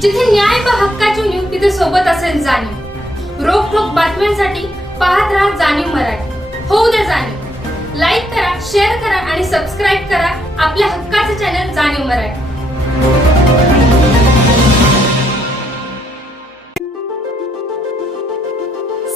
जिथे न्याय व हक्काची न्यूज तिथे सोबत असेल जाणीव. रोख रोख बातम्यांसाठी पाहत राहा जाणीव मराठी. होऊ द्या जाणीव. लाईक करा शेअर करा आणि सबस्क्राईब करा आपल्या हक्काचे चॅनल जाणीव मराठी.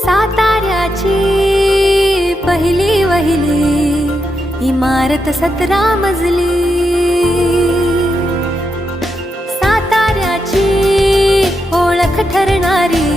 साताऱ्याची पहिली वहिली इमारत सतरा मजली. ओळख ठरणारी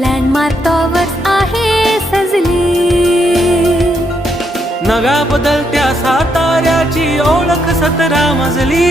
लँडमार्क टॉवर्स आहे सजली. नव्या बदलत्या साताऱ्याची ओळख सतरा मजली.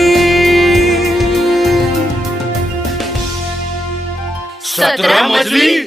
सतरा मजली?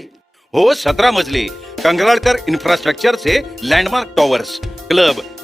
हो सतरा मजली. कंगराळकर इन्फ्रास्ट्रक्चरचे landmark towers club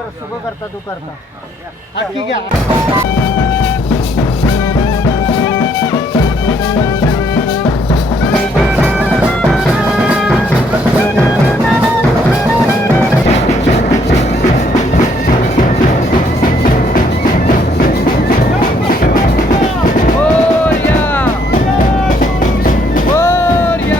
परत सुख करता तू करता. हा.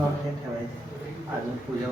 आहे अजून पूजा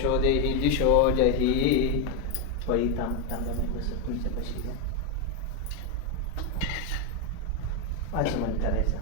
शो देही दिशो जही पळी तांब तांबा नाही बसत तुमच्या कशी घ्या. पाच मन करायचं.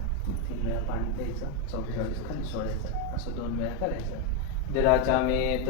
तीन वेळा पाणी प्यायचं चौथ्या वेळेस खाली सोडायचं. असं दोन वेळा करायचं. दिराच्या मेत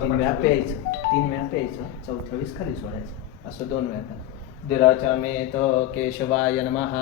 तीन वेळा प्यायचं. तीन वेळा प्यायचं चौथ्या वेळेस खाली सोडायचं. असं दोन वेळा करायचं दिराच्या मेत केशवाय नमः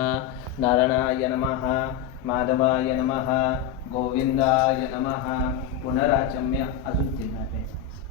नारायणाय नमः माधवाय नमः गोविंदाय नमः पुनराचम्य अजून तीन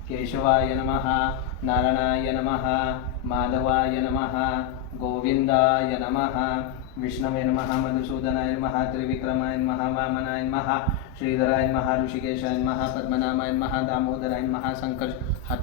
केशवाय नमः नारायणाय नमः माधवाय नमः गोविंदाय नमः विष्णवे नमः मधुसूदनाय नमः त्रिविक्रमाय नमः वामनाय नमः श्रीधराय नमः ऋषिकेशाय नमः पद्मनाभाय नमः दामोदराय नमः शंकर हात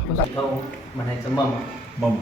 म्हणायचं मम. मम.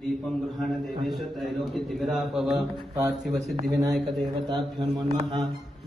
दीपं गृहाण देवेश तैलोक्यतिमिरापव पार्थिवसिद्धिविनायकदेवताभ्यो नमः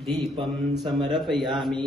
दीपं समर्पयामि।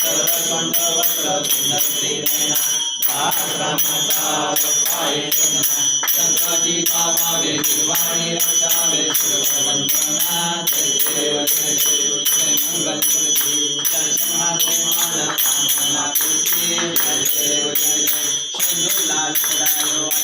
सर्वण्डवन्द्रसुन्दरीनयना त्रैलोक्य तिमिरापव पार्थिव सिद्धिविनायक देवताभ्यो नमो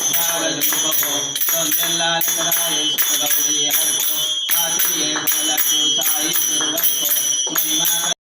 नमः दीपं समर्पयामि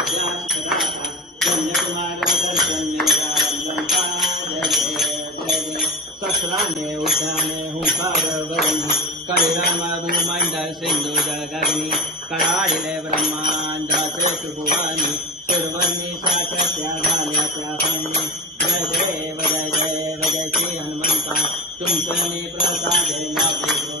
सत्राने उद्याने हुंकार वरुणी कलिराम भूमंडळ सिंधू जगग्नी कडाडिले ब्रह्मांडाचे शुभवानी पूर्वनी साच्या त्या झाल्या त्या फणी जय देव जय देव जय श्री हनुमंता तुमचनी प्रसाद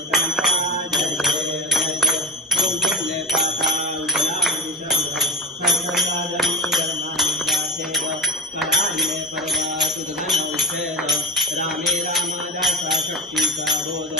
रामे राम दासा शक्तीचा बोध.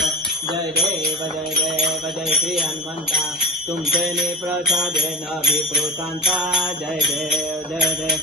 जय देव जय देव, जय श्री हनुमंता. तुमचे ने प्रसादे नभिप्रोतांता. जय देव जय देव.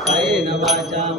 कायेन वाचा